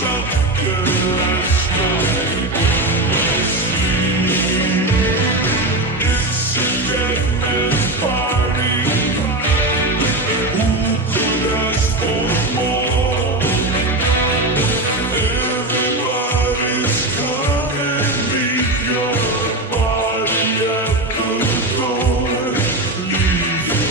So good.